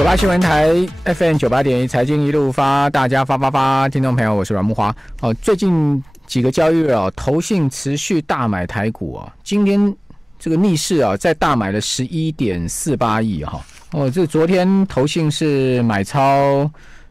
九八新闻台 FM 九八点一财经一路发，大家发发发，听众朋友，我是阮木华。哦，最近几个交易日啊，投信持续大买台股啊，今天这个逆势啊，在大买了十一点四八亿哈。哦，这昨天投信是买超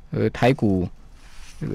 呃台股，这个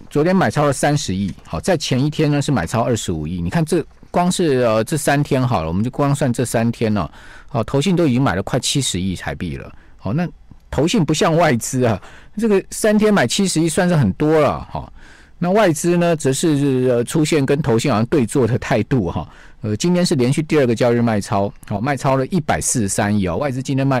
昨天买超了三十亿，好，在前一天呢是买超二十五亿。你看这光是呃这三天好了，我们就光算这三天呢，好，投信都已经买了快七十亿台币了。好，那投信不像外资啊，这个三天买七十亿算是很多了哈。那外资呢，则是呃出现跟投信好像对坐的态度哈。呃，今天是连续第二个交易日卖超，好卖超了一百四十三亿哦。外资今天卖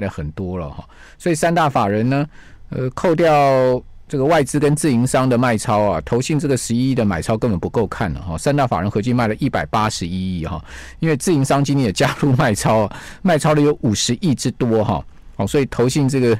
的很多了哈，所以三大法人呢，呃，扣掉这个外资跟自营商的卖超啊，投信这个十一亿的买超根本不够看了哈。三大法人合计卖了一百八十一亿哈，因为自营商今天也加入卖超，卖超了有五十亿之多哈。哦，所以投信这个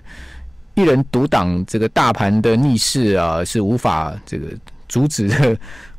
一人独挡这个大盘的逆势啊，是无法这个阻止的。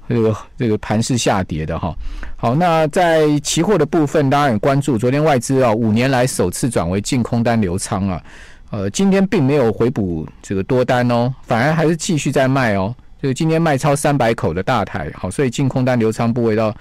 这个这个盘势下跌的哈，好，那在期货的部分，大家很关注。昨天外资啊，五年来首次转为净空单流仓啊，呃，今天并没有回补这个多单哦，反而还是继续在卖哦。就是今天卖超三百口的大台，好，所以净空单流仓部位到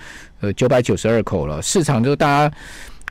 呃九百九十二口了。市场就大家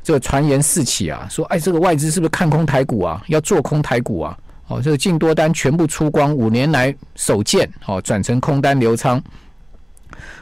这传言四起啊，说哎，这个外资是不是看空台股啊？要做空台股啊？哦，这个净多单全部出光，五年来首见，哦，转成空单流仓。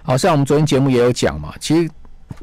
好像我们昨天节目也有讲嘛，其实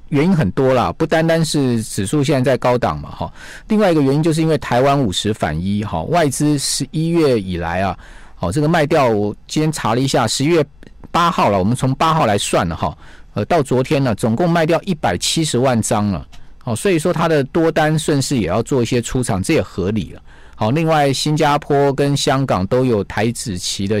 原因很多啦，不单单是指数现在在高档嘛，哈，另外一个原因就是因为台湾五十反一，哈，外资十一月以来啊，好，这个卖掉，我今天查了一下，十一月八号了，我们从八号来算了哈，呃，到昨天呢，总共卖掉一百七十万张了，好，所以说它的多单顺势也要做一些出场，这也合理了，好，另外新加坡跟香港都有台子期的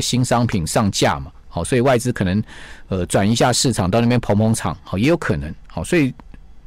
新商品上架嘛。好，所以外资可能呃转一下市场到那边捧捧场，好也有可能，好，所以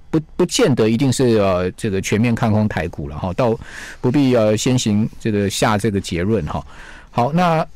不不见得一定是呃这个全面看空台股了哈，倒不必呃先行这个下这个结论哈。好，那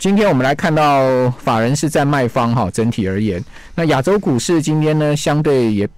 今天我们来看到法人是在卖方哈，整体而言，那亚洲股市今天呢相对也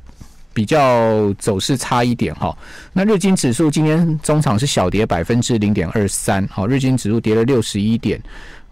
比较走势差一点哈。那日经指数今天中场是小跌百分之零点二三，好，日经指数跌了六十一点。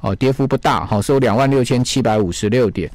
哦，跌幅不大，好收两万六千七百五十六点。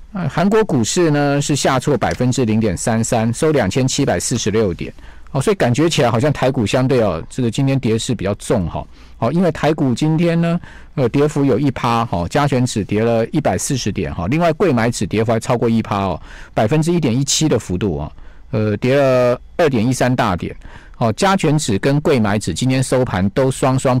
呃，韩国股市呢是下挫百分之零点三三，收两千七百四十六点。哦，所以感觉起来好像台股相对哦，这个今天跌势比较重哈。好，因为台股今天呢，呃，跌幅有一趴，哈，加权指跌了一百四十点哈。另外，贵买指跌幅还超过一趴哦，百分之一点一七的幅度啊，呃，跌了二点一三大点。哦，加权指跟贵买指今天收盘都双双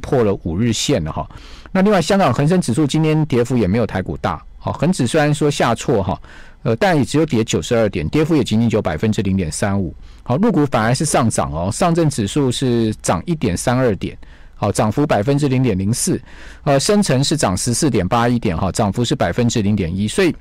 破了五日线了哈。那另外，香港恒生指数今天跌幅也没有台股大，好，恒指虽然说下挫哈，呃，但也只有跌九十二点，跌幅也仅仅有百分之零点三五。好，入股反而是上涨哦，上证指数是涨一点三二点，好，涨幅百分之零点零四。呃，深成是涨十四点八一点，哈，涨幅是百分之零点一。所以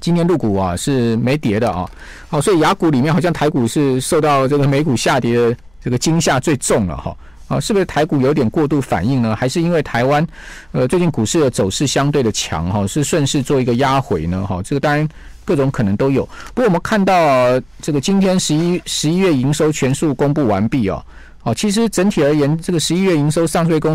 今天入股啊是没跌的啊，好，所以雅股里面好像台股是受到这个美股下跌这个惊吓最重了哈。啊，是不是台股有点过度反应呢？还是因为台湾，呃，最近股市的走势相对的强哈，是顺势做一个压回呢？哈，这个当然各种可能都有。不过我们看到这个今天十一十一月营收全数公布完毕哦，哦，其实整体而言，这个十一月营收上税公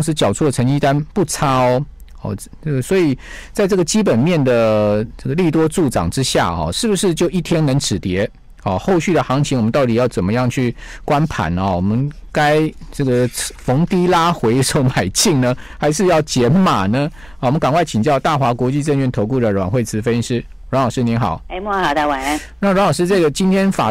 司缴出的成绩单不差哦，哦，这个所以在这个基本面的这个利多助长之下哈，是不是就一天能止跌？好，后续的行情我们到底要怎么样去观盘呢？我们该这个逢低拉回的时候买进呢，还是要减码呢？好，我们赶快请教大华国际证券投顾的阮惠慈分析师，阮老师您好。哎，莫好的，晚安。那阮老师，这个今天法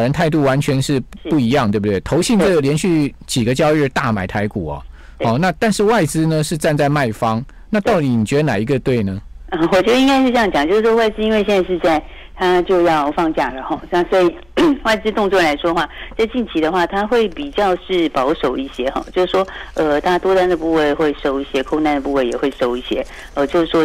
人态度完全是不一样，对不对？投信这个连续几个交易日大买台股啊，哦，那但是外资呢是站在卖方，那到底你觉得哪一个对呢？嗯，我觉得应该是这样讲，就是说外资因为现在是在。它就要放假了哈，那所以 外资动作来说的话，在近期的话，它会比较是保守一些哈，就是说，呃，大家多单的部位会收一些，空单的部位也会收一些，呃，就是说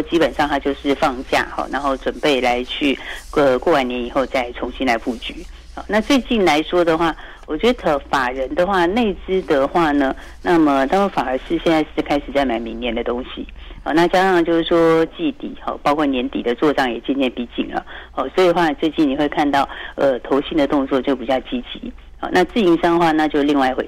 基本上它就是放假哈，然后准备来去呃过完年以后再重新来布局。好，那最近来说的话，我觉得法人的话，内资的话呢，那么他们反而是现在是开始在买明年的东西。那加上就是说季底哈，包括年底的做账也渐渐逼近了。哦，所以的话最近你会看到呃投信的动作就比较积极。好，那自营商的话，那就另外一回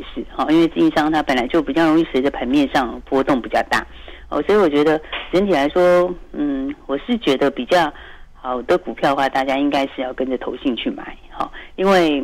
事。好，因为自营商它本来就比较容易随着盘面上波动比较大。哦，所以我觉得整体来说，嗯，我是觉得比较好的股票的话，大家应该是要跟着投信去买。好，因为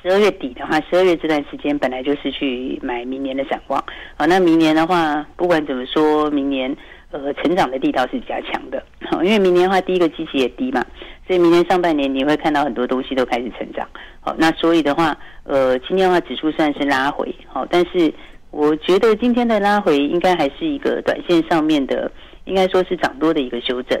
十二月底的话，十二月这段时间本来就是去买明年的展望。好，那明年的话，不管怎么说，明年呃成长的力道是比较强的。好，因为明年的话，第一个基期也低嘛，所以明年上半年你会看到很多东西都开始成长。好，那所以的话，呃，今天的话指数算是拉回。好，但是。我觉得今天的拉回应该还是一个短线上面的，应该说是涨多的一个修正，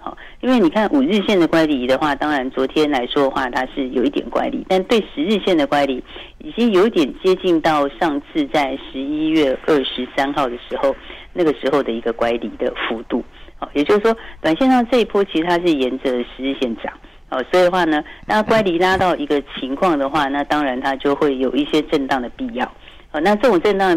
哈。因为你看五日线的乖离的话，当然昨天来说的话，它是有一点乖离，但对十日线的乖离已经有点接近到上次在十一月二十三号的时候那个时候的一个乖离的幅度，好，也就是说，短线上这一波其实它是沿着十日线涨，好，所以的话呢，那乖离拉到一个情况的话，那当然它就会有一些震荡的必要。哦，那这种震荡的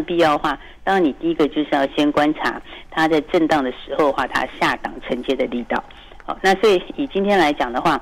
必要的话，当然你第一个就是要先观察它在震荡的时候的话，它下档承接的力道。好，那所以以今天来讲的话，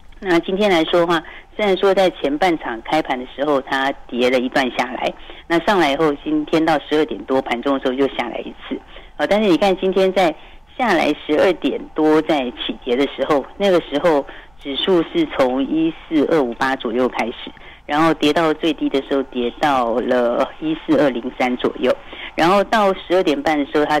那今天来说的话，虽然说在前半场开盘的时候它跌了一段下来，那上来以后今天到十二点多盘中的时候又下来一次。好，但是你看今天在下来十二点多在起跌的时候，那个时候指数是从一四二五八左右开始。然后跌到最低的时候，跌到了一四二零三左右，然后到十二点半的时候，它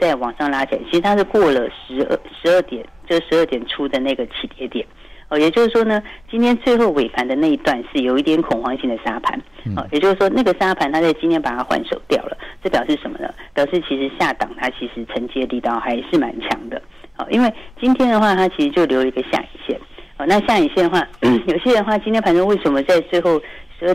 再往上拉起来。其实它是过了十二十二点，就十二点出的那个起跌点。哦，也就是说呢，今天最后尾盘的那一段是有一点恐慌性的杀盘。哦，也就是说那个杀盘，它在今天把它换手掉了。这表示什么呢？表示其实下档它其实承接力道还是蛮强的。哦，因为今天的话，它其实就留了一个下影线。哦，那下影线的话，有些人的话，今天盘中为什么在最后？十二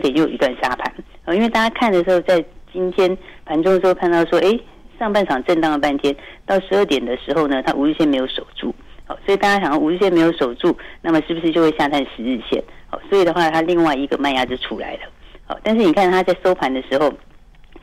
点又有一段杀盘，啊，因为大家看的时候，在今天盘中的时候看到说，哎，上半场震荡了半天，到十二点的时候呢，它五日线没有守住，好，所以大家想，五日线没有守住，那么是不是就会下探十日线？好，所以的话，它另外一个卖压就出来了，好，但是你看它在收盘的时候，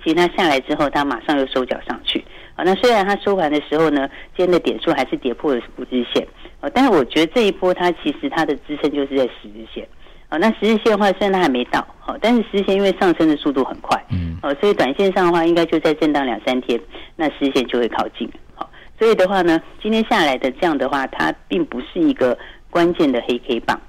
其实它下来之后，它马上又收脚上去，好，那虽然它收盘的时候呢，今天的点数还是跌破了五日线，哦，但是我觉得这一波它其实它的支撑就是在十日线。哦，那十日线的话，虽然它还没到，好，但是十日线因为上升的速度很快，嗯，哦，所以短线上的话，应该就在震荡两三天，那十日线就会靠近，好，所以的话呢，今天下来的这样的话，它并不是一个关键的黑 K 棒，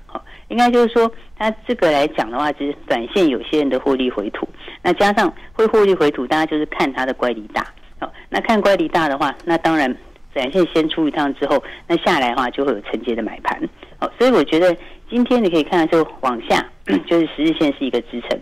好，应该就是说，它这个来讲的话，就是短线有些人的获利回吐，那加上会获利回吐，大家就是看它的乖离大，好，那看乖离大的话，那当然短线先出一趟之后，那下来的话就会有承接的买盘，好，所以我觉得。今天你可以看到，就往下，就是十日线是一个支撑。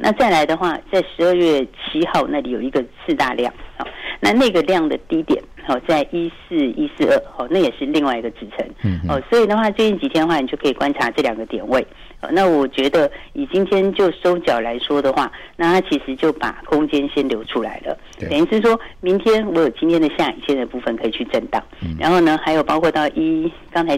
那再来的话，在十二月七号那里有一个次大量，好，那那个量的低点，好，在一四一四二，好，那也是另外一个支撑。嗯，哦，所以的话，最近几天的话，你就可以观察这两个点位。那我觉得以今天就收脚来说的话，那它其实就把空间先留出来了。等于是说明天我有今天的下影线的部分可以去震荡，然后呢，还有包括到一刚才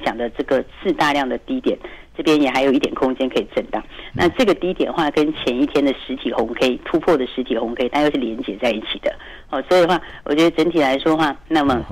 讲的这个次大量的低点，这边也还有一点空间可以震荡。那这个低点的话，跟前一天的实体红 K 突破的实体红 K，它又是连接在一起的。哦，所以的话，我觉得整体来说话，那么。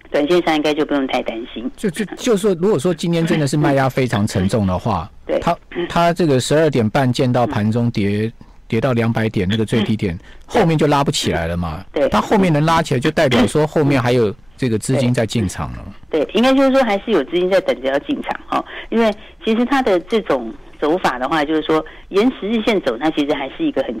短线上应该就不用太担心。就就就说，如果说今天真的是卖压非常沉重的话，对，它它这个十二点半见到盘中跌跌到两百点那个最低点，后面就拉不起来了嘛。对，它后面能拉起来，就代表说后面还有这个资金在进场了。对，应该就是说还是有资金在等着要进场哈。因为其实它的这种走法的话，就是说沿十日线走，它其实还是一个很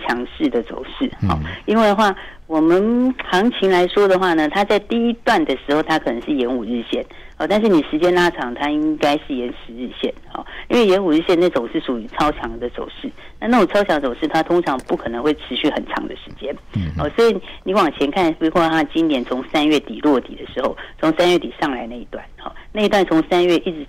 强势的走势。好，因为的话。我们行情来说的话呢，它在第一段的时候，它可能是沿五日线。哦，但是你时间拉长，它应该是沿十日线哦，因为沿五日线那种是属于超强的走势，那那种超强走势，它通常不可能会持续很长的时间哦，所以你往前看，包括它今年从三月底落底的时候，从三月底上来那一段，好，那一段从三月一直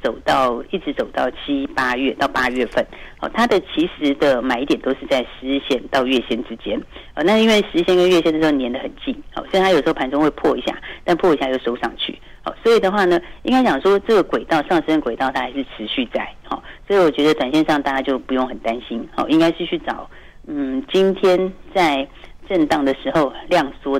走到一直走到七八月到八月份，哦，它的其实的买点都是在十日线到月线之间，哦，那因为十日线跟月线的。都粘得很近，好，所以它有时候盘中会破一下，但破一下又收上去，好，所以的话呢，应该讲说这个轨道上升轨道它还是持续在，好，所以我觉得短线上大家就不用很担心，好，应该是去找，嗯，今天在震荡的时候量缩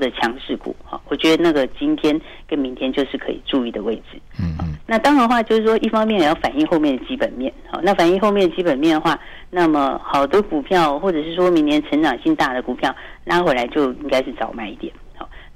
的强势股，好，我觉得那个今天跟明天就是可以注意的位置，嗯嗯。那当然的话，就是说一方面也要反映后面的基本面。好，那反映后面基本面的话，那么好的股票或者是说明年成长性大的股票拉回来就应该是早买一点。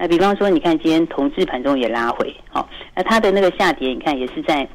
那比方说你看今天同志盘中也拉回，好，那它的那个下跌你看也是在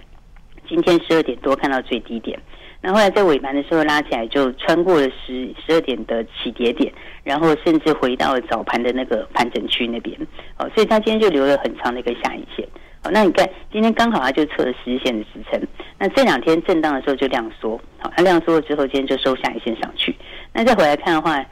今天十二点多看到最低点。那后来在尾盘的时候拉起来，就穿过了十十二点的起跌点，然后甚至回到了早盘的那个盘整区那边。哦，所以它今天就留了很长的一个下影线。哦，那你看今天刚好它就测了十日线的支撑。那这两天震荡的时候就量缩，好，它量缩了之后，今天就收下影线上去。那再回来看的话，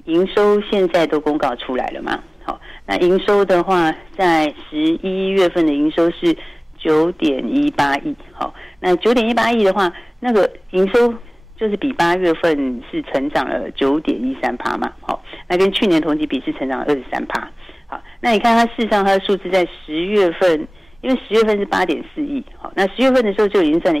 营收现在都公告出来了嘛？好，那营收的话，在十一月份的营收是九点一八亿。好，那九点一八亿的话。那个营收就是比八月份是成长了九点一三趴嘛，好，那跟去年同期比是成长了二十三趴，好，那你看它事实上它的数字在十月份，因为十月份是八点四亿，好，那十月份的时候就已经赚了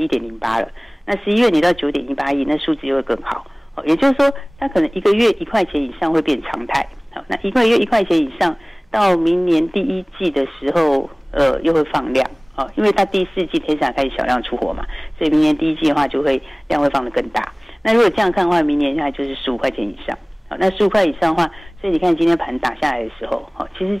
一点零八了，那十一月你到九点一八亿，那数字又会更好，好，也就是说它可能一个月一块钱以上会变常态，好，那一块月一块钱以上，到明年第一季的时候，呃，又会放量。哦，因为它第四季 Tesla 开始小量出货嘛，所以明年第一季的话就会量会放得更大。那如果这样看的话，明年现在就是十五块钱以上。好，那十五块以上的话，所以你看今天盘打下来的时候，好，其实今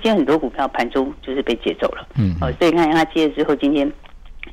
天很多股票盘中就是被接走了。嗯。哦，所以你看它接了之后，今天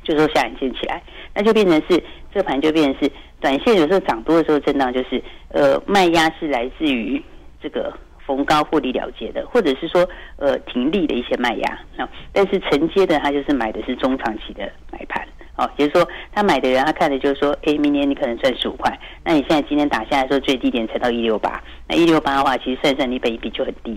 就说下影线起来，那就变成是这盘就变成是短线有时候涨多的时候震荡，就是呃卖压是来自于这个。逢高获利了结的，或者是说呃停利的一些卖压啊，但是承接的他就是买的是中长期的买盘哦，也就是说他买的人他看的就是说，哎，明年你可能赚十五块，那你现在今天打下来说最低点才到一六八，那一六八的话，其实算算你本一笔就很低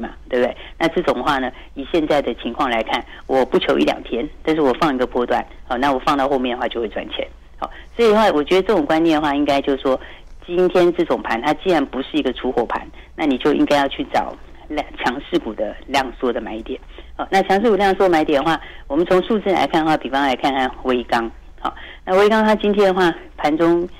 嘛，对不对？那这种话呢，以现在的情况来看，我不求一两天，但是我放一个波段，好，那我放到后面的话就会赚钱，好，所以的话，我觉得这种观念的话，应该就是说。今天这种盘，它既然不是一个出货盘，那你就应该要去找量强势股的量缩的买点。好，那强势股量缩买点的话，我们从数字来看的话，比方来看看微钢。好，那微钢它今天的话，盘中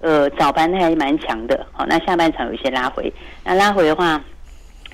呃早盘它还蛮强的。好，那下半场有一些拉回，那拉回的话，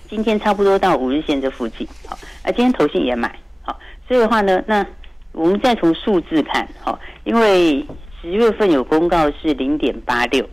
今天差不多到五日线这附近。好，那今天头信也买。好，所以的话呢，那我们再从数字看，好，因为十月份有公告是零点八六。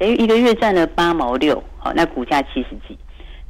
等于一个月赚了八毛六，好，那股价七十几。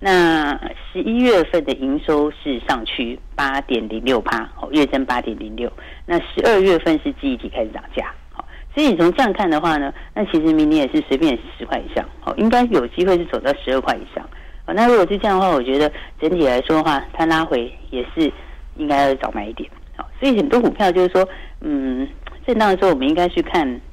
那十一月份的营收是上去八点零六趴，好，月增八点零六。那十二月份是记忆体开始涨价，好，所以你从这样看的话呢，那其实明年也是随便十块以上，好，应该有机会是走到十二块以上。好，那如果是这样的话，我觉得整体来说的话，它拉回也是应该要早买一点。好，所以很多股票就是说，嗯，震荡的时候，我们应该去看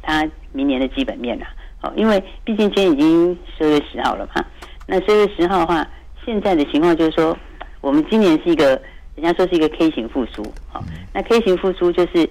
它明年的基本面呐。哦，因为毕竟今天已经十二月十号了嘛，那十二月十号的话，现在的情况就是说，我们今年是一个，人家说是一个 K 型复苏，好，那 K 型复苏就是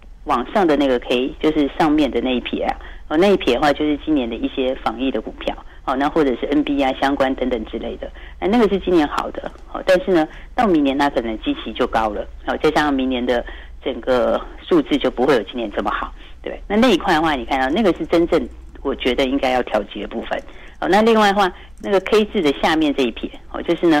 往上的那个 K，就是上面的那一撇啊，哦，那一撇的话就是今年的一些防疫的股票，好，那或者是 NB 啊相关等等之类的，那那个是今年好的，好，但是呢，到明年它可能基期就高了，好，再加上明年的整个数字就不会有今年这么好，对，那那一块的话，你看到那个是真正。我觉得应该要调节的部分，好，那另外的话，那个 K 字的下面这一撇，哦，就是呢，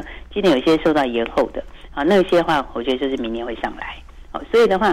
今天有一些受到延后的，好，那些话，我觉得就是明年会上来，好，所以的话，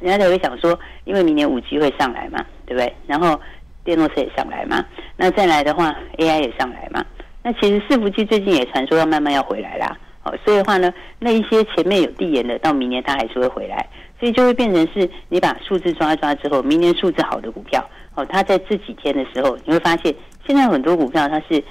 人家就会想说，因为明年五 G 会上来嘛，对不对？然后电动车也上来嘛，那再来的话，AI 也上来嘛，那其实伺服器最近也传说要慢慢要回来啦，好，所以的话呢，那一些前面有递延的，到明年它还是会回来，所以就会变成是你把数字抓一抓之后，明年数字好的股票。哦，它在这几天的时候，你会发现，现在很多股票它是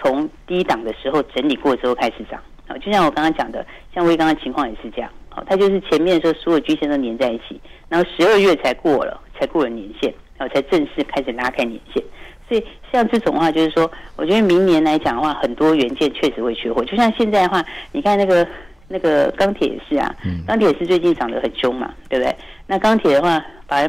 从低档的时候整理过之后开始涨。哦，就像我刚刚讲的，像威刚的情况也是这样。哦，它就是前面的时候所有均线都连在一起，然后十二月才过了，才过了年限，然后才正式开始拉开年限。所以像这种话，就是说，我觉得明年来讲的话，很多元件确实会缺货。就像现在的话，你看那个。那个钢铁也是啊，钢铁也是最近涨得很凶嘛，对不对？那钢铁的话，法人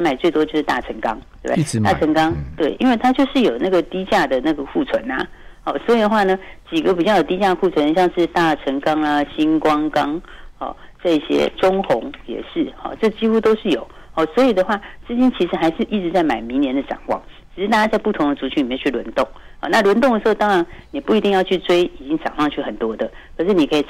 买最多就是大成钢，对不对？大成钢，对，因为它就是有那个低价的那个库存呐，哦，所以的话呢，几个比较有低价库存，像是大成钢啊、星光钢，哦，这些中红也是，哦，这几乎都是有，哦，所以的话，资金其实还是一直在买明年的展望，只是大家在不同的族群里面去轮动。啊，那轮动的时候，当然你不一定要去追已经涨上去很多的，可是你可以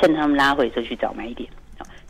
趁他们拉回的时候去找买点。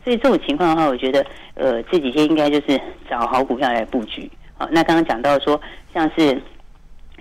所以这种情况的话，我觉得呃这几天应该就是找好股票来布局。好，那刚刚讲到说像是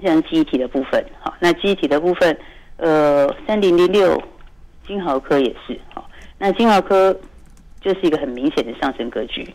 像记忆体的部分，好，那记忆体的部分，呃三零零六金豪科也是好，那金豪科就是一个很明显的上升格局。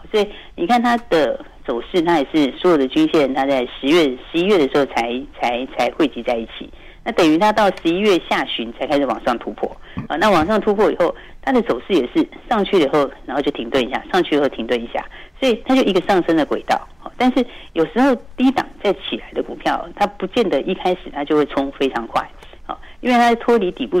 所以你看它的走势，它也是所有的均线，它在十月、十一月的时候才才才汇集在一起。那等于它到十一月下旬才开始往上突破。啊，那往上突破以后，它的走势也是上去以后，然后就停顿一下，上去以后停顿一下，所以它就一个上升的轨道。但是有时候低档再起来的股票，它不见得一开始它就会冲非常快。好，因为它脱离底部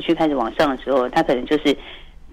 区开始往上的时候，它可能就是。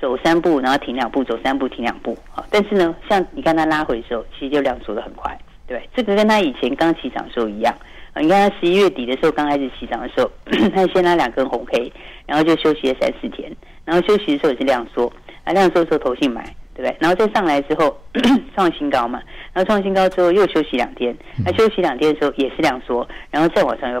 走三步，然后停两步，走三步停两步，好。但是呢，像你看它拉回的时候，其实就量缩的很快，对这个跟它以前刚起涨的时候一样啊。你看它十一月底的时候刚开始起涨的时候，它先拉两根红 K，然后就休息了三四天，然后休息的时候也是量缩，啊，量缩的时候投信买，对不对？然后再上来之后 创新高嘛，然后创新高之后又休息两天，那休息两天的时候也是量缩，然后再往上又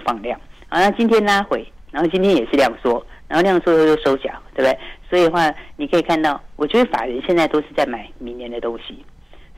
放量，好，那今天拉回，然后今天也是量缩。然后量缩又收脚，对不对？所以的话，你可以看到，我觉得法人现在都是在买明年的东西。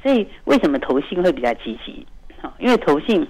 所以为什么投信会比较积极？好，因为投信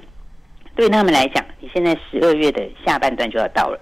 对他们来讲，你现在十二月的下半段就要到了。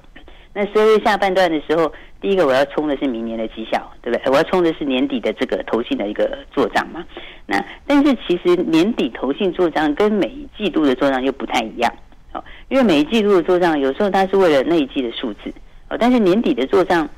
那十二月下半段的时候，第一个我要冲的是明年的绩效，对不对？我要冲的是年底的这个投信的一个做账嘛。那但是其实年底投信做账跟每一季度的做账又不太一样。好，因为每一季度的做账有时候它是为了那一季的数字。哦，但是年底的做账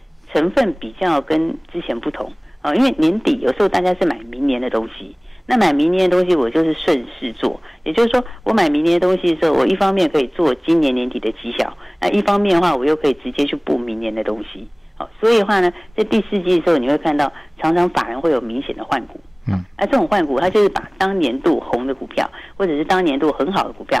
成分比较跟之前不同哦，因为年底有时候大家是买明年的东西，那买明年的东西我就是顺势做，也就是说我买明年的东西的时候，我一方面可以做今年年底的绩效，那一方面的话，我又可以直接去布明年的东西。好，所以的话呢，在第四季的时候，你会看到常常法人会有明显的换股，嗯，而这种换股，它就是把当年度红的股票，或者是当年度很好的股票，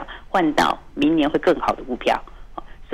换到明年会更好的股票。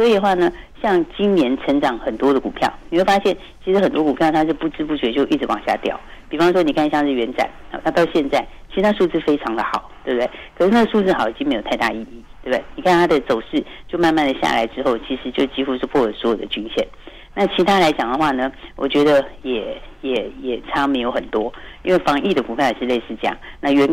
所以的话呢，像今年成长很多的股票，你会发现，其实很多股票它是不知不觉就一直往下掉。比方说，你看像是元展，它到现在其实它数字非常的好，对不对？可是那数字好已经没有太大意义，对不对？你看它的走势就慢慢的下来之后，其实就几乎是破了所有的均线。那其他来讲的话呢，我觉得也也也差没有很多，因为防疫的股票也是类似这样。那元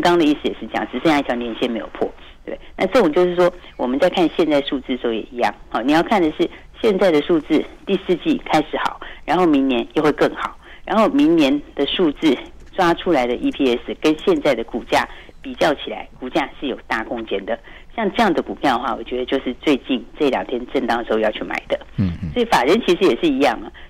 刚的意思也是这样，只剩下一条年线没有破。对，那这种就是说，我们在看现在数字的时候也一样。好，你要看的是现在的数字，第四季开始好，然后明年又会更好，然后明年的数字抓出来的 EPS 跟现在的股价比较起来，股价是有大空间的。像这样的股票的话，我觉得就是最近这两天震荡的时候要去买的。嗯，所以法人其实也是一样啊。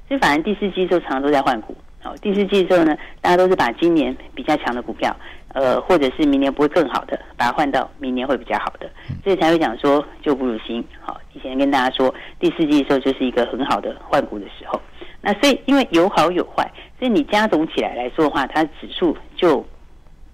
所以法人第四季的时候常常都在换股。好，第四季的时候呢，大家都是把今年比较强的股票。呃，或者是明年不会更好的，把它换到明年会比较好的，所以才会讲说旧不如新。好，以前跟大家说第四季的时候就是一个很好的换股的时候。那所以因为有好有坏，所以你加总起来来说的话，它指数就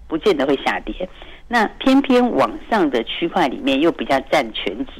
不见得会下跌。那偏偏往上的区块里面又比较占全值。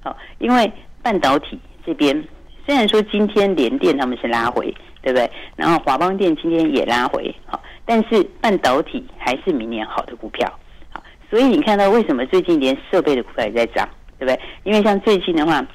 好，因为半导体这边虽然说今天联电他们是拉回，对不对？然后华邦电今天也拉回，好。但是半导体还是明年好的股票，好，所以你看到为什么最近连设备的股票也在涨，对不对？因为像最近的话，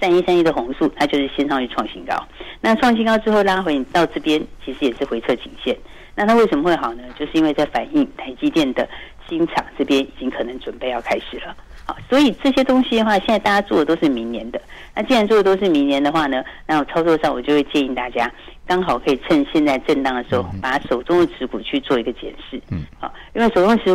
三一三一的红树，它就是先上去创新高，那创新高之后拉回到这边，其实也是回撤颈线。那它为什么会好呢？就是因为在反映台积电的新厂这边已经可能准备要开始了，好，所以这些东西的话，现在大家做的都是明年的。那既然做的都是明年的话呢，那我操作上我就会建议大家。刚好可以趁现在震荡的时候，把手中的持股去做一个检视。嗯，好，因为手中持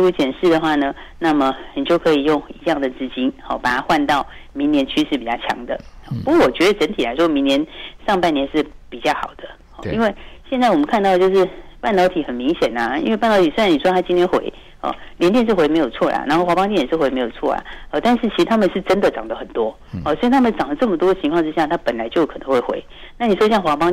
股检视的话呢，那么你就可以用一样的资金，好，把它换到明年趋势比较强的。不过我觉得整体来说，明年上半年是比较好的。因为现在我们看到就是半导体很明显呐，因为半导体虽然你说它今天回。哦，联电是回没有错啦，然后华邦电也是回没有错啊，呃，但是其实他们是真的涨得很多，哦，所以他们涨了这么多的情况之下，它本来就可能会回。那你说像华邦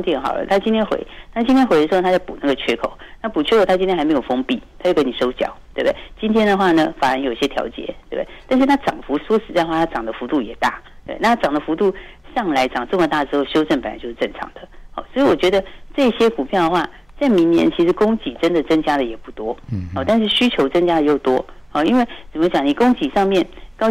电好了，它今天回，它今天回的时候，它在补那个缺口，那补缺口，它今天还没有封闭，它又给你收脚，对不对？今天的话呢，反而有些调节，对不对？但是它涨幅说实在话，它涨的幅度也大，对，那涨的幅度上来涨这么大之后，修正本来就是正常的，好，所以我觉得这些股票的话。在明年，其实供给真的增加的也不多，嗯，哦，但是需求增加的又多，哦，因为怎么讲？你供给上面高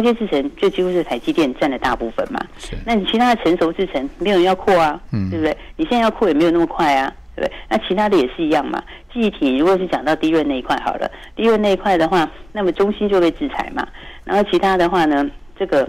阶制程就几乎是台积电占了大部分嘛，是。那你其他的成熟制程没有人要扩啊，嗯，对不对？你现在要扩也没有那么快啊，对对不对？那其他的也是一样嘛。记忆体如果是讲到低润那一块好了，低润那一块的话，那么中心就被制裁嘛。然后其他的话呢，这个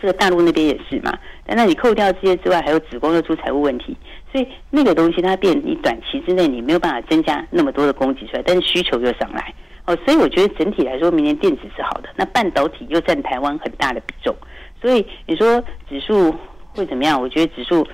这个大陆那边也是嘛。但那你扣掉这些之外，还有子宫又出财务问题，所以那个东西它变，你短期之内你没有办法增加那么多的供给出来，但是需求又上来哦。所以我觉得整体来说，明年电子是好的。那半导体又占台湾很大的比重，所以你说指数会怎么样？我觉得指数。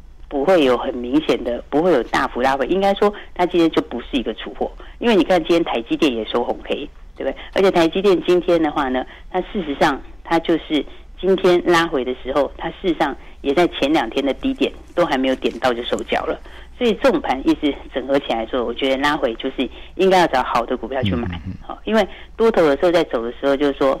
不会有很明显的，不会有大幅拉回。应该说，它今天就不是一个出货，因为你看今天台积电也收红 K，对不对？而且台积电今天的话呢，它事实上它就是今天拉回的时候，它事实上也在前两天的低点都还没有点到就收脚了。所以这种盘一直整合起来说，我觉得拉回就是应该要找好的股票去买，好，因为多头的时候在走的时候，就是说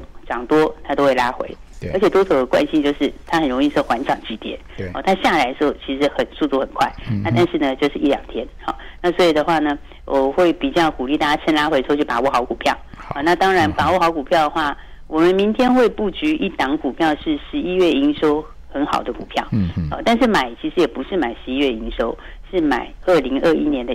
涨多它都会拉回。而且多头的关系就是它很容易是缓涨急跌，哦，它下来的时候其实很速度很快，那但是呢就是一两天，好，那所以的话呢，我会比较鼓励大家趁拉回之后就把握好股票，好，那当然把握好股票的话，我们明天会布局一档股票是十一月营收很好的股票，嗯嗯，但是买其实也不是买十一月营收。是买二零二一年的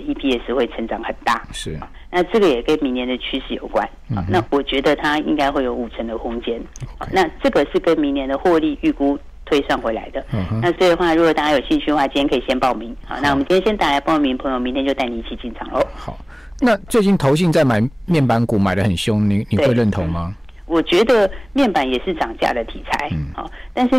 EPS 会成长很大，是那这个也跟明年的趋势有关。那我觉得它应该会有五成的空间。那这个是跟明年的获利预估推算回来的。嗯那所以的话，如果大家有兴趣的话，今天可以先报名。好，那我们今天先打来报名，朋友明天就带你一起进场喽。好，那最近投信在买面板股买的很凶，你你会认同吗？我觉得面板也是涨价的题材，好，但是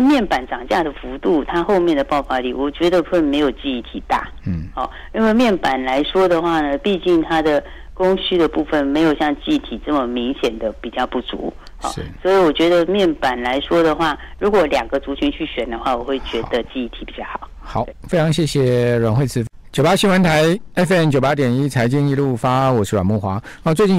面板涨价的幅度，它后面的爆发力，我觉得会没有记忆体大，嗯，好，因为面板来说的话呢，毕竟它的供需的部分没有像记忆体这么明显的比较不足，好，所以我觉得面板来说的话，如果两个族群去选的话，我会觉得记忆体比较好。好，非常谢谢阮慧慈。九八新闻台 FM 九八点一财经一路发，我是阮木华。啊，最近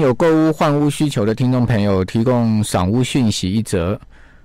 有购物换屋需求的听众朋友提供赏屋讯息一则。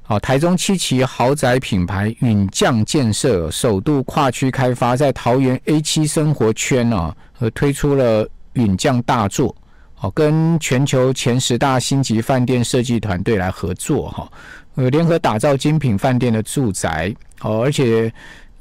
好，台中七期豪宅品牌允匠建设首度跨区开发，在桃园 A 七生活圈啊，呃，推出了允匠大作。好，跟全球前十大星级饭店设计团队来合作哈，呃，联合打造精品饭店的住宅。好，而且。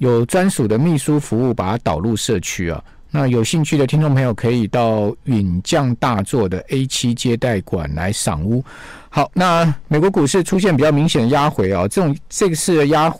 有专属的秘书服务，把它导入社区啊。那有兴趣的听众朋友可以到允将大作的 A 七接待馆来赏屋。好，那美国股市出现比较明显的压回啊，这种这个是压，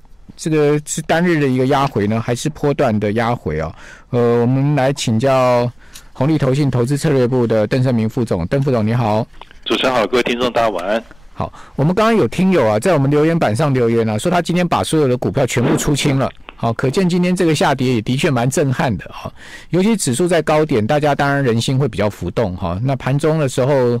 这个是单日的一个压回呢，还是波段的压回啊？呃，我们来请教红利投信投资策略部的邓胜明副总，邓副总你好，主持人好，各位听众大家晚安。好，我们刚刚有听友啊，在我们留言板上留言啊，说他今天把所有的股票全部出清了。好，可见今天这个下跌也的确蛮震撼的哈。尤其指数在高点，大家当然人心会比较浮动哈。那盘中的时候，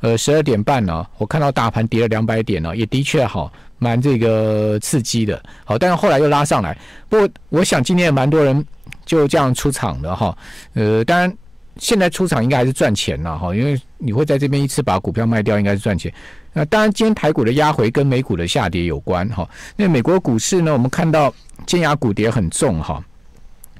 呃，十二点半呢，我看到大盘跌了两百点呢，也的确好蛮这个刺激的。好，但是后来又拉上来。不过我想今天也蛮多人就这样出场的哈。呃，当然现在出场应该还是赚钱了哈，因为你会在这边一次把股票卖掉，应该是赚钱。那当然，今天台股的压回跟美股的下跌有关哈。那美国股市呢，我们看到尖牙股跌很重哈，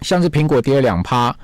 像是苹果跌了两趴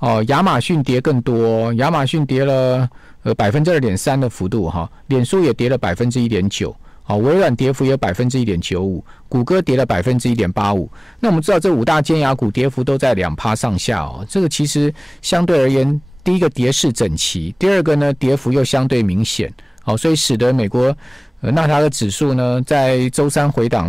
哦，亚马逊跌更多，亚马逊跌了呃百分之二点三的幅度哈，脸书也跌了百分之一点九，好，微软跌幅有百分之一点九五，谷歌跌了百分之一点八五。那我们知道这五大尖牙股跌幅都在两趴上下哦，这个其实相对而言，第一个跌势整齐，第二个呢跌幅又相对明显。好，所以使得美国呃纳塔的指数呢，在周三回档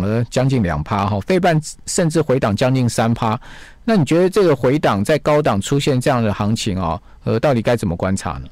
了将近两趴哈，费半甚至回档将近三趴。那你觉得这个回档在高档出现这样的行情啊，呃，到底该怎么观察呢？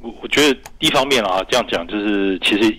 我我觉得一方面啊，这样讲就是，其实，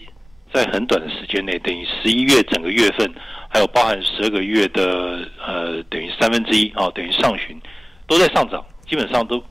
在很短的时间内，等于十一月整个月份，还有包含十二个月的呃，等于三分之一啊，等于上旬都在上涨，基本上都。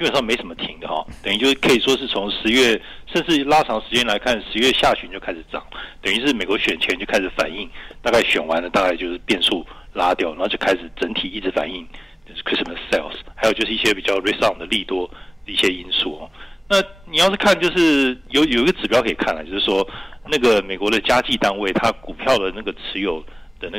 基本上没什么停的哈，等于就可以说是从十月，甚至拉长时间来看，十月下旬就开始涨，等于是美国选前就开始反应，大概选完了，大概就是变数拉掉，然后就开始整体一直反应，就是 Christmas sales，还有就是一些比较 resound 的利多的一些因素哦。那你要是看，就是有有一个指标可以看了，就是说那个美国的家计单位它股票的那个持有的那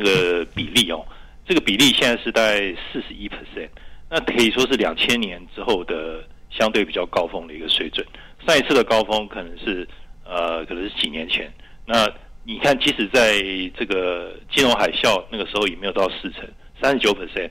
个比例哦，这个比例现在是大概四十一 percent。那可以说是两千年之后的相对比较高峰的一个水准。上一次的高峰可能是呃，可能是几年前。那你看，即使在这个金融海啸那个时候也没有到四成，三十九 percent。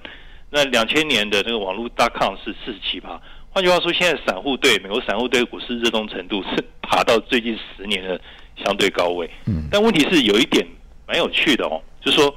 那两千年的那个网络大抗是四十七趴。换句话说，现在散户对美国散户对股市热衷程度是 爬到最近十年的相对高位。嗯，但问题是有一点蛮有趣的哦，就是说，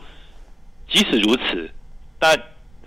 即使如此，但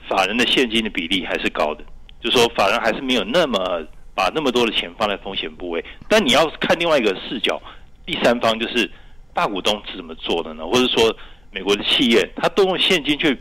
法人的现金的比例还是高的，就说法人还是没有那么把那么多的钱放在风险部位。但你要看另外一个视角，第三方就是大股东是怎么做的呢？或者说美国的企业，他动用现金去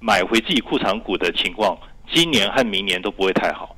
买回自己库藏股的情况，今年和明年都不会太好。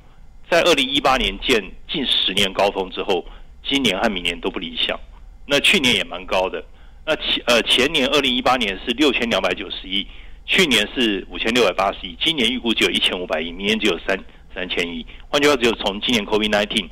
在二零一八年见近十年高峰之后，今年和明年都不理想。那去年也蛮高的，那前呃前年二零一八年是六千两百九十亿，去年是五千六百八十亿，今年预估只有一千五百亿，明年只有三三千亿。换句话，只有从今年 COVID nineteen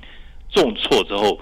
重挫之后，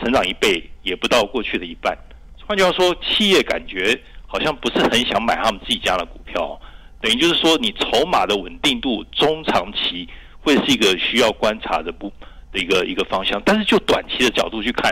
成长一倍也不到过去的一半。换句话说，企业感觉好像不是很想买他们自己家的股票，等于就是说，你筹码的稳定度中长期。会是一个需要观察的不的一个一个方向，但是就短期的角度去看，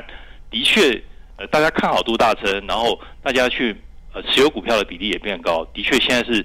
的确，呃，大家看好度大增，然后大家去呃持有股票的比例也变高，的确现在是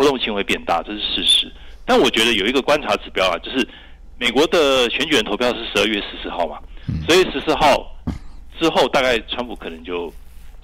波动性会变大，这是事实。但我觉得有一个观察指标啊，就是美国的选举人投票是十二月十四号嘛，所以十四号之后，大概川普可能就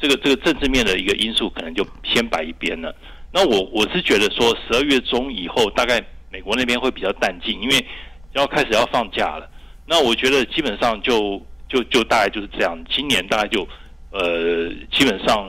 这个这个政治面的一个因素可能就先摆一边了。那我我是觉得说十二月中以后大概。美国那边会比较淡静，因为要开始要放假了。那我觉得基本上就就就大概就是这样。今年大概就呃，基本上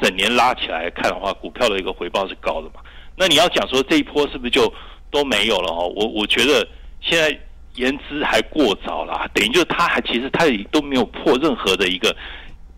整年拉起来看的话，股票的一个回报是高的嘛。那你要讲说这一波是不是就都没有了哦？我我觉得现在言之还过早啦，等于就是它还其实它也都没有破任何的一个。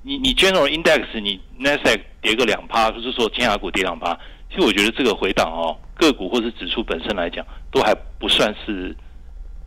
你你 General Index 你 Nasdaq 跌个两趴，就是说尖牙股跌两趴。其实我觉得这个回档哦，个股或是指数本身来讲，都还不算是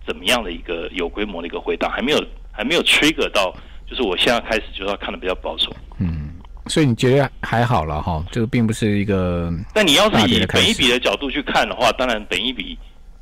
怎么样的一个有规模的一个回档，还没有还没有 trigger 到，就是我现在开始就要看的比较保守。嗯，所以你觉得还好了哈？这个并不是一个。但你要是以本一笔的角度去看的话，当然本一笔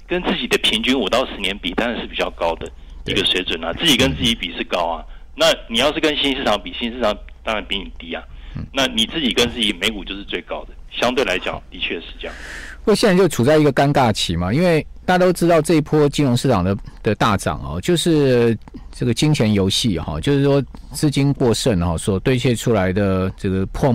跟自己的平均五到十年比，当然是比较高的一个水准啊。自己跟自己比是高啊，那你要是跟新市场比，新市场当然比你低啊。那你自己跟自己美股就是最高的。相对来讲，的确是这样。不过现在就处在一个尴尬期嘛，因为大家都知道这一波金融市场的的大涨哦，就是这个金钱游戏哈，就是说资金过剩哈所堆砌出来的这个泡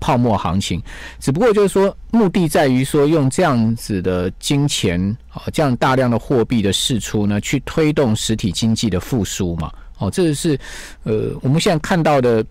泡沫行情。只不过就是说，目的在于说用这样子的金钱啊，这样大量的货币的释出呢，去推动实体经济的复苏嘛。哦，这是呃我们现在看到的。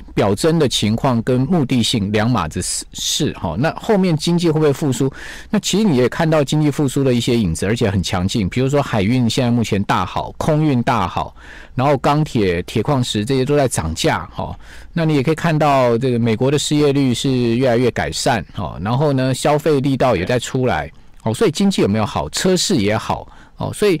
表征的情况跟目的性两码子事事哈，那后面经济会不会复苏？那其实你也看到经济复苏的一些影子，而且很强劲。比如说海运现在目前大好，空运大好，然后钢铁、铁矿石这些都在涨价哈。那你也可以看到这个美国的失业率是越来越改善哈，然后呢消费力道也在出来哦，所以经济有没有好？车市也好哦，所以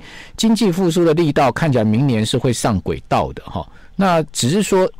经济复苏的力道看起来明年是会上轨道的哈。那只是说。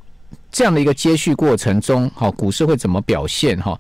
这样的一个接续过程中，哈，股市会怎么表现？哈，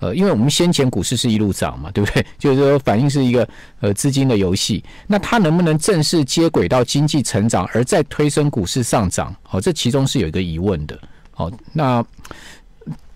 呃，因为我们先前股市是一路涨嘛，对不对？就是说，反映是一个呃资金的游戏。那它能不能正式接轨到经济成长，而再推升股市上涨？好，这其中是有一个疑问的。好，那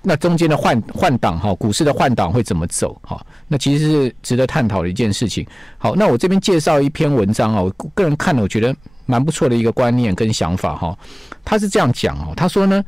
那中间的换换挡，哈，股市的换挡会怎么走？哈，那其实是值得探讨的一件事情。好，那我这边介绍一篇文章啊，我个人看了，我觉得。蛮不错的一个观念跟想法哈，他是这样讲哦，他说呢，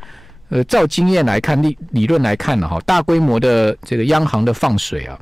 呃，照经验来看，理理论来看呢哈，大规模的这个央行的放水啊，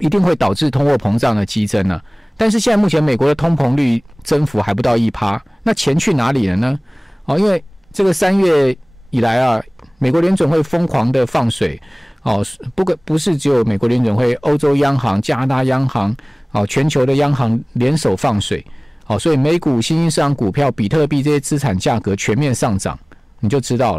一定会导致通货膨胀的激增呢。但是现在目前美国的通膨率增幅还不到一趴，那钱去哪里了呢？哦，因为这个三月以来啊，美国联准会疯狂的放水哦，不过不是只有美国联准会，欧洲央行、加拿大央行哦，全球的央行联手放水。好，所以美股、新兴市场股票、比特币这些资产价格全面上涨，你就知道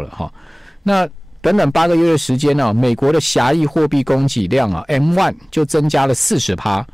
了哈。那短短八个月的时间呢，美国的狭义货币供给量啊，M one 就增加了四十趴。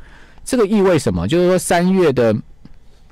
这个意味什么？就是说三月的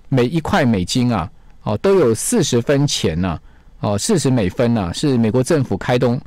每一块美金啊，哦，都有四十分钱呢，哦，四十美分呢，是美国政府开动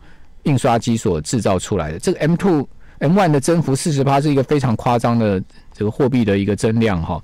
印刷机所制造出来的。这个 M two、M one 的增幅四十趴是一个非常夸张的这个货币的一个增量哈。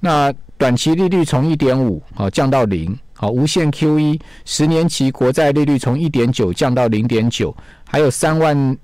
那短期利率从一点五好降到零，好无限 QE，十年期国债利率从一点九降到零点九，还有三万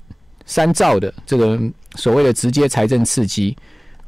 三兆的这个所谓的直接财政刺激，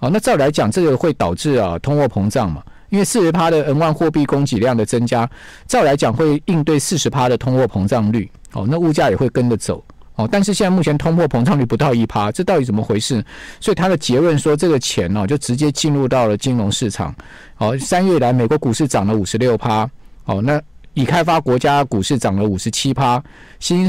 哦，那照来讲，这个会导致啊通货膨胀嘛？因为四十趴的 N 万货币供给量的增加，照来讲会应对四十趴的通货膨胀率。哦，那物价也会跟着走。哦，但是现在目前通货膨胀率不到一趴，这到底怎么回事？所以他的结论说，这个钱呢就直接进入到了金融市场。哦，三月以来美国股市涨了五十六趴。哦，那已开发国家股市涨了五十七趴，新兴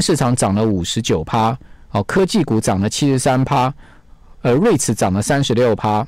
市场涨了五十九趴。哦，科技股涨了七十三趴。呃，瑞驰涨了三十六趴。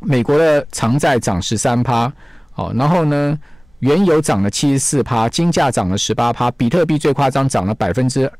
美国的长债涨十三趴，哦，然后呢，原油涨了七十四趴，金价涨了十八趴，比特币最夸张涨了百分之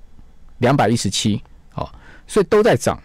两百一十七，哦，所以都在涨。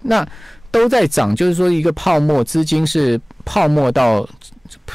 那都在涨，就是说一个泡沫资金是泡沫到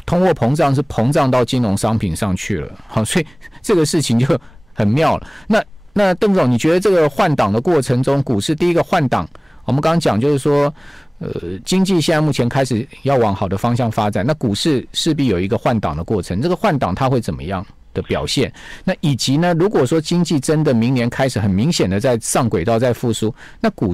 通货膨胀是膨胀到金融商品上去了，好，所以这个事情就很妙了。那那邓总，你觉得这个换挡的过程中，股市第一个换挡，我们刚刚讲就是说。呃，经济现在目前开始要往好的方向发展，那股市势必有一个换挡的过程。这个换挡它会怎么样的表现？那以及呢，如果说经济真的明年开始很明显的在上轨道在复苏，那股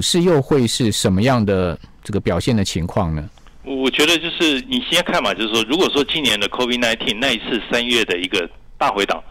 市又会是什么样的这个表现的情况呢？我觉得就是你先看嘛，就是说，如果说今年的 COVID-19 那一次三月的一个大回档，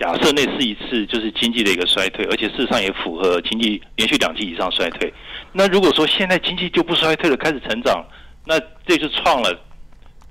假设那是一次就是经济的一个衰退，而且事实上也符合经济连续两季以上衰退。那如果说现在经济就不衰退了，开始成长，那这就创了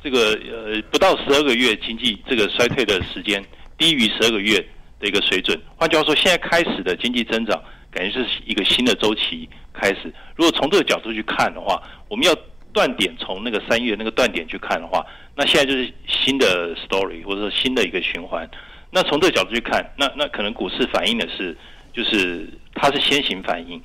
这个呃不到十二个月经济这个衰退的时间低于十二个月的一个水准。换句话说，现在开始的经济增长，感觉是一个新的周期开始。如果从这个角度去看的话，我们要断点从那个三月那个断点去看的话，那现在就是新的 story 或者说新的一个循环。那从这个角度去看，那那可能股市反映的是，就是它是先行反应。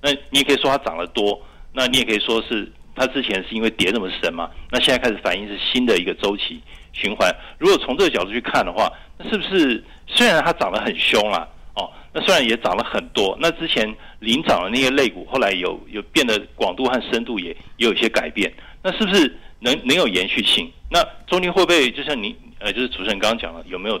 那你也可以说它涨得多，那你也可以说是它之前是因为跌那么深嘛？那现在开始反映是新的一个周期循环。如果从这个角度去看的话，那是不是虽然它涨得很凶啊？哦，那虽然也涨了很多，那之前领涨的那些类股后来有有变得广度和深度也也有一些改变，那是不是能能有延续性？那中间会不会就像您呃，就是主持人刚刚讲了，有没有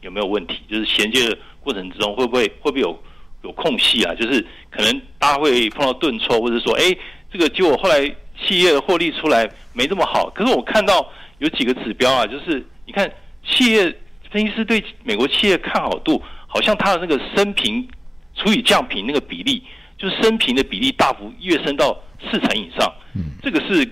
有没有问题？就是衔接的过程之中会不会会不会有？有空隙啊，就是可能大家会碰到顿挫，或者说，哎，这个结果后来企业的获利出来没这么好。可是我看到有几个指标啊，就是你看企业分析师对美国企业看好度，好像它的那个升平除以降平那个比例，就是升平的比例大幅跃升到四成以上。嗯，这个是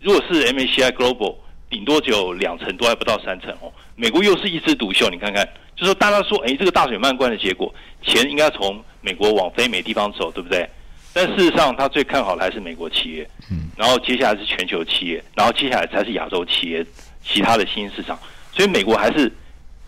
如果是 MACI Global，顶多只有两成，都还不到三成哦。美国又是一枝独秀，你看看，就说大家说，哎，这个大水漫灌的结果，钱应该从美国往非美地方走，对不对？但事实上，他最看好的还是美国企业，嗯，然后接下来是全球企业，然后接下来才是亚洲企业，其他的新兴市场。所以美国还是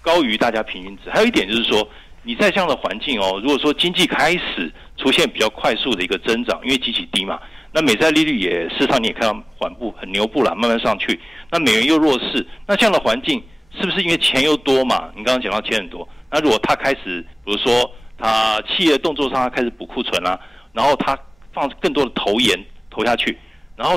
高于大家平均值。还有一点就是说，你在这样的环境哦，如果说经济开始出现比较快速的一个增长，因为极其低嘛，那美债利率也事实上你也看到缓步很牛步了，慢慢上去。那美元又弱势，那这样的环境是不是因为钱又多嘛？你刚刚讲到钱很多，那如果他开始，比如说。他企业动作上，他开始补库存啦，然后他放更多的投研投下去，然后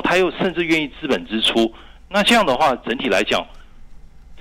他又甚至愿意资本支出。那这样的话，整体来讲，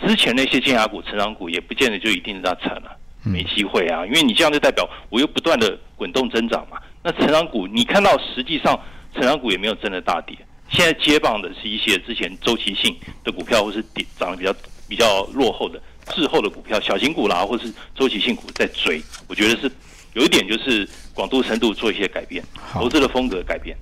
之前那些尖牙股、成长股也不见得就一定是他惨了，没机会啊。因为你这样就代表我又不断的滚动增长嘛。那成长股，你看到实际上成长股也没有真的大跌，现在接棒的是一些之前周期性的股票，或是跌涨得比较比较落后的。滞后的股票、小型股啦，或是周期性股在追，我觉得是有一点就是广度、深度做一些改变，投资的风格改变。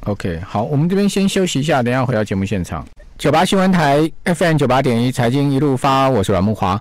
OK，好，我们这边先休息一下，等下回到节目现场。九八新闻台 FM 九八点一财经一路发，我是阮木华。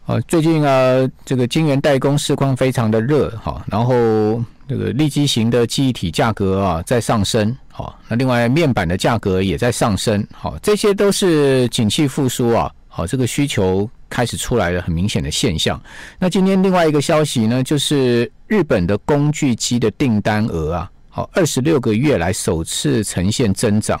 呃，最近啊，这个晶圆代工市况非常的热哈，然后这个立基型的记忆体价格啊在上升，好，那另外面板的价格也在上升，好，这些都是景气复苏啊，好，这个需求。开始出来了很明显的现象。那今天另外一个消息呢，就是日本的工具机的订单额啊，好，二十六个月来首次呈现增长。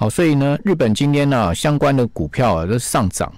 好，所以呢，日本今天呢相关的股票啊都上涨。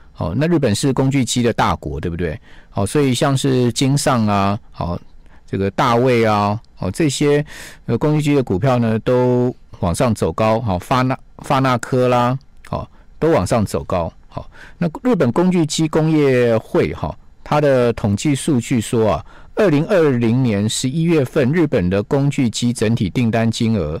好，那日本是工具机的大国，对不对？好，所以像是金上啊，好，这个大卫啊，好这些呃工具机的股票呢都往上走高。好，发那发那科啦，好，都往上走高。好，那日本工具机工业会哈，它的统计数据说啊，二零二零年十一月份日本的工具机整体订单金额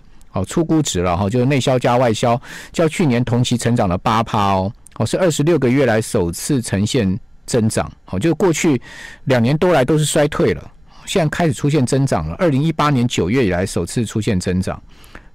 好，出估值了哈，就是内销加外销，较去年同期成长了八趴哦，哦是二十六个月来首次呈现增长，好，就过去两年多来都是衰退了，现在开始出现增长了，二零一八年九月以来首次出现增长。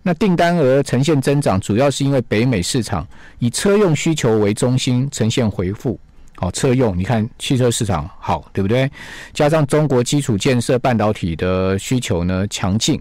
那订单额呈现增长，主要是因为北美市场以车用需求为中心呈现回复。好，车用你看汽车市场好，对不对？加上中国基础建设半导体的需求呢强劲，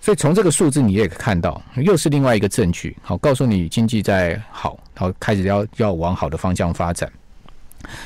所以从这个数字你也看到，又是另外一个证据。好，告诉你经济在好，好开始要要往好的方向发展。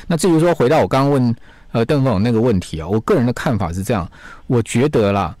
那至于说回到我刚刚问呃邓总那个问题啊，我个人的看法是这样，我觉得啦。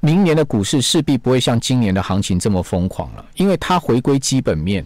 明年的股市势必不会像今年的行情这么疯狂了，因为它回归基本面。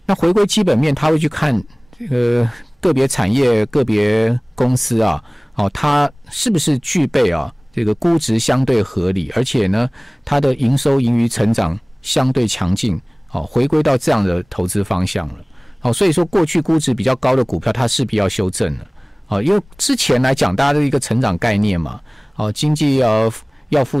那回归基本面，他会去看这个个别产业、个别公司啊，哦，它是不是具备啊这个估值相对合理，而且呢，它的营收盈余成长相对强劲，哦，回归到这样的投资方向了。哦，所以说过去估值比较高的股票，它势必要修正了。哦，因为之前来讲，大家的一个成长概念嘛，哦，经济要。要复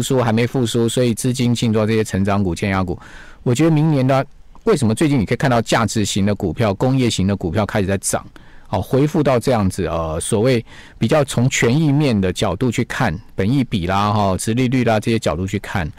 苏还没复苏，所以资金进入这些成长股、尖牙股。我觉得明年呢，为什么最近你可以看到价值型的股票、工业型的股票开始在涨？哦，恢复到这样子，呃，所谓比较从权益面的角度去看，本益比啦、哈、殖利率啦这些角度去看，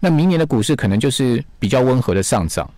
那明年的股市可能就是比较温和的上涨。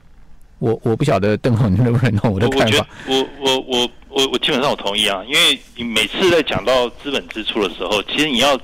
我我不晓得邓总你认不能懂我的看法？我我我我我基本上我同意啊，因为你每次在讲到资本支出的时候，其实你要。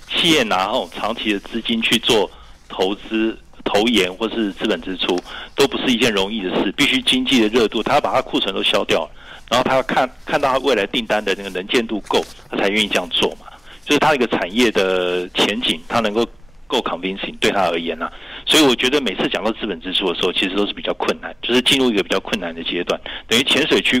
企业拿那种长期的资金去做投资、投研或是资本支出，都不是一件容易的事。必须经济的热度，他要把他库存都消掉，然后他要看看到他未来订单的那个能见度够，他才愿意这样做嘛。就是他一个产业的前景，他能够够 convincing 对他而言呐。所以我觉得每次讲到资本支出的时候，其实都是比较困难，就是进入一个比较困难的阶段。等于浅水区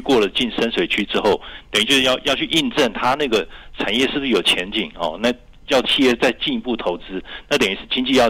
过了进深水区之后，等于就是要要去印证他那个产业是不是有前景哦。那要企业再进一步投资，那等于是经济要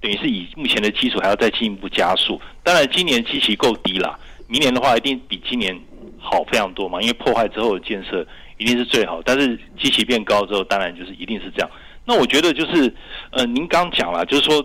等于是以目前的基础还要再进一步加速。当然，今年基期够低了，明年的话一定比今年好非常多嘛。因为破坏之后的建设一定是最好，但是机器变高之后，当然就是一定是这样。那我觉得就是，呃，您刚讲了，就是说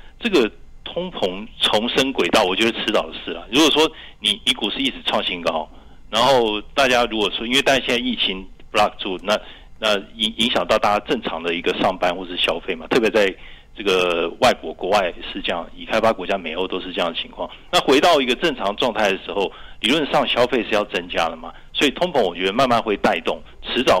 这个通膨重生轨道，我觉得迟早的事了。如果说你你股市一直创新高，然后大家如果说因为但现在疫情 block 住那。那影影响到大家正常的一个上班或是消费嘛，特别在这个外国国外是这样，已开发国家美欧都是这样的情况。那回到一个正常状态的时候，理论上消费是要增加的嘛，所以通膨我觉得慢慢会带动，迟早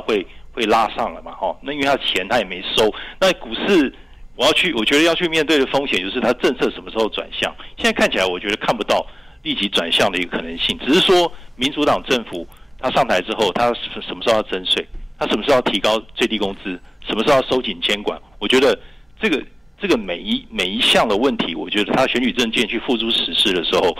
会会拉上了嘛，哈。那因为他钱他也没收，那股市我要去，我觉得要去面对的风险就是它政策什么时候转向。现在看起来我觉得看不到立即转向的一个可能性，只是说民主党政府他上台之后，他什么时候要征税？他什么时候要提高最低工资？什么时候要收紧监管？我觉得这个这个每一每一项的问题，我觉得他选举证件去付诸实施的时候，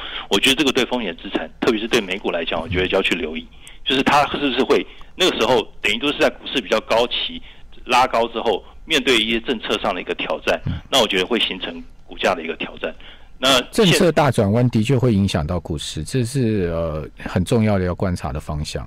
我觉得这个对风险资产，特别是对美股来讲，我觉得就要去留意，就是他是不是会那个时候等于都是在股市比较高期拉高之后，面对一些政策上的一个挑战，那我觉得会形成股价的一个挑战。那政策大转弯的确会影响到股市，这是呃很重要的要观察的方向。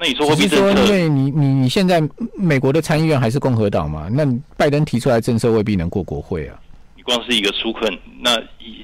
那你说货币政策？因为你你你现在美国的参议院还是共和党嘛？那拜登提出来政策未必能过国会啊。你光是一个纾困，那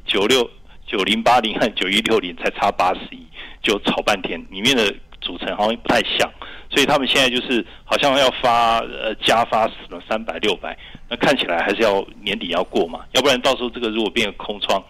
九六九零八零和九一六零才差八十亿，就吵半天，里面的组成好像不太像，所以他们现在就是好像要发呃加发什么三百六百，那看起来还是要年底要过嘛，要不然到时候这个如果变空窗，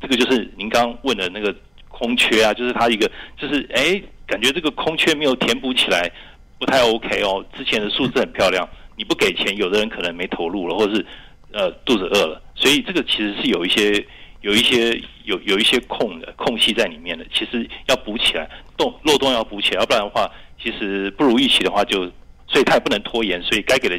这个就是您刚问的那个空缺啊，就是它一个就是哎。感觉这个空缺没有填补起来，不太 OK 哦。之前的数字很漂亮，你不给钱，有的人可能没投入了，或者是呃肚子饿了。所以这个其实是有一些、有一些、有有一些空的空隙在里面的，其实要补起来，洞漏洞要补起来，要不然的话，其实不如预期的话，就所以他也不能拖延，所以该给的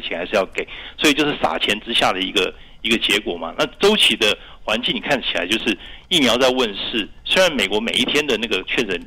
钱还是要给，所以就是撒钱之下的一个一个结果嘛。那周期的环境你看起来就是疫苗在问世，虽然美国每一天的那个确诊。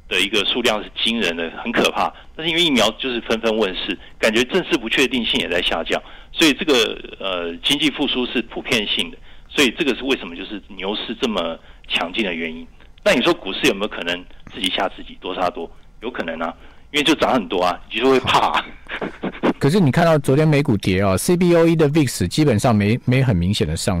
的一个数量是惊人的，很可怕。但是因为疫苗就是纷纷问世，感觉政治不确定性也在下降，所以这个呃经济复苏是普遍性的。所以这个是为什么就是牛市这么强劲的原因。那你说股市有没有可能自己吓自己多杀多？有可能啊，因为就涨很多啊，你就会怕。可是你看到昨天美股跌啊，CBOE 的 VIX 基本上没没很明显的上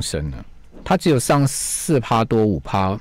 升呢。它只有上四趴多五趴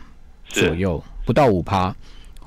左右，不到五趴。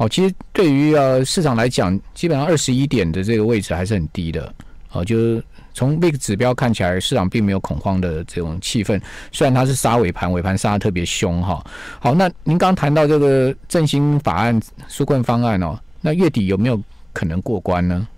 哦，其实对于呃市场来讲，基本上二十一点的这个位置还是很低的。哦，就是从 VIX 指标看起来，市场并没有恐慌的这种气氛。虽然它是杀尾盘，尾盘杀的特别凶哈。好，那您刚谈到这个振兴法案纾困方案哦，那月底有没有可能过关呢？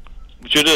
我觉得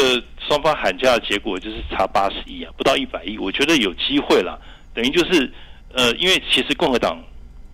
双方喊价的结果就是差八十亿啊，不到一百亿。我觉得有机会了，等于就是呃，因为其实共和党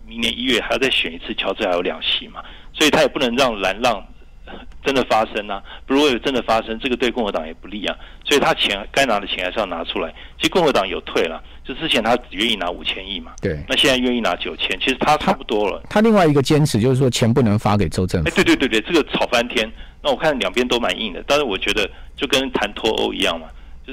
明年一月还要再选一次，乔治还有两席嘛。所以他也不能让蓝浪 真的发生啊！如果有真的发生，这个对共和党也不利啊。所以他钱该拿的钱还是要拿出来。其实共和党有退了，就之前他只愿意拿五千亿嘛。对。那现在愿意拿九千，其实他差不多了。他另外一个坚持就是说钱不能发给州政府。哎，对对对对，这个吵翻天。那我看两边都蛮硬的，但是我觉得就跟谈脱欧一样嘛，就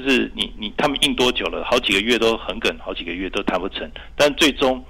是你你他们硬多久了？好几个月都很梗，好几个月都谈不成，但最终。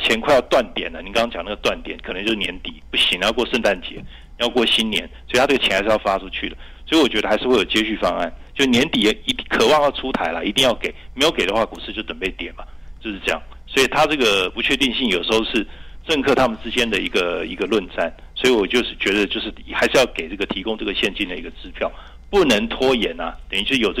钱快要断点了，你刚刚讲那个断点，可能就是年底不行，要过圣诞节，要过新年，所以他这个钱还是要发出去的。所以我觉得还是会有接续方案，就年底一渴望要出台了，一定要给，没有给的话，股市就准备跌嘛，就是这样。所以他这个不确定性有时候是政客他们之间的一个一个论战，所以我就是觉得就是还是要给这个提供这个现金的一个支票，不能拖延啊，等于就有这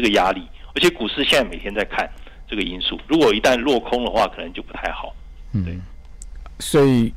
个压力。而且股市现在每天在看这个因素，如果一旦落空的话，可能就不太好。嗯，所以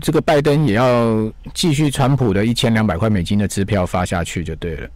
这个拜登也要继续川普的一千两百块美金的支票发下去就对了。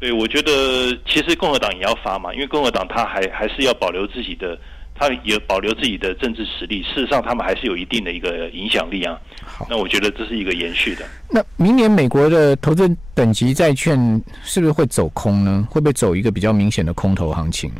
对，我觉得其实共和党也要发嘛，因为共和党他还还是要保留自己的，他也保留自己的政治实力。事实上，他们还是有一定的一个影响力啊。好，那我觉得这是一个延续的。那明年美国的投资等级债券是不是会走空呢？会不会走一个比较明显的空头行情？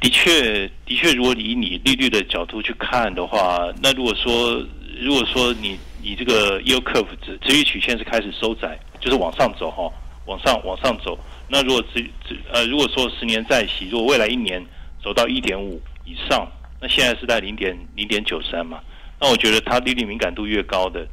的确，的确，如果以你利率的角度去看的话，那如果说，如果说你你这个 yield curve 值值域曲线是开始收窄，就是往上走哈，往上往上走。那如果值值呃，如果说十年债息，如果未来一年走到一点五以上，那现在是在零点零点九三嘛？那我觉得它利率敏感度越高的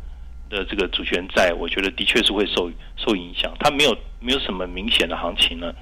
的这个主权债，我觉得的确是会受受影响。它没有没有什么明显的行情呢。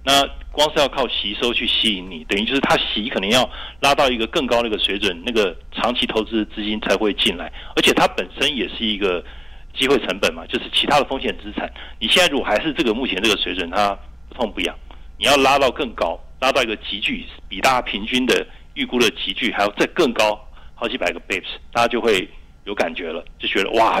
那光是要靠吸收去吸引你，等于就是它吸可能要拉到一个更高的一个水准，那个长期投资资金才会进来，而且它本身也是一个机会成本嘛，就是其他的风险资产。你现在如果还是这个目前这个水准，它不痛不痒，你要拉到更高，拉到一个集聚比大家平均的预估的集聚还要再更高好几百个 bps，大家就会有感觉了，就觉得哇，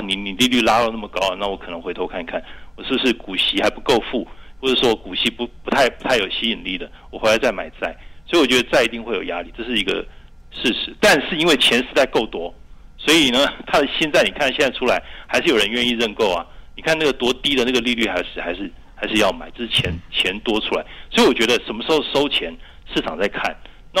你你利率拉到那么高，那我可能回头看看，我是不是股息还不够付？或者说股息不不太不太有吸引力的，我回来再买债，所以我觉得债一定会有压力，这是一个事实。但是因为钱实在够多，所以呢，它的现在你看现在出来还是有人愿意认购啊。你看那个多低的那个利率，还是还是还是要买，这是钱钱多出来。所以我觉得什么时候收钱，市场在看。那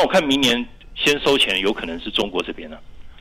我看明年先收钱，有可能是中国这边了。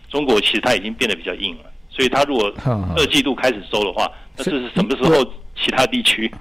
中国其实它已经变得比较硬了，所以它如果二季度开始收的话，那这是什么时候其他地区？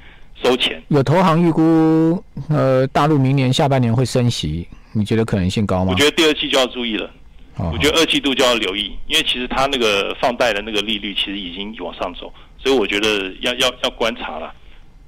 收钱有投行预估，呃，大陆明年下半年会升息，你觉得可能性高吗？我觉得第二季就要注意了，我觉得二季度就要留意，因为其实它那个放贷的那个利率其实已经往上走，所以我觉得要要要观察了。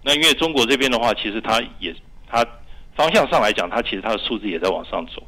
那因为中国这边的话，其实它也它方向上来讲，它其实它的数字也在往上走。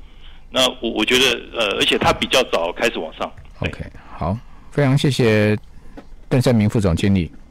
那我我觉得呃，而且它比较早开始往上。OK，好，非常谢谢邓胜明副总经理。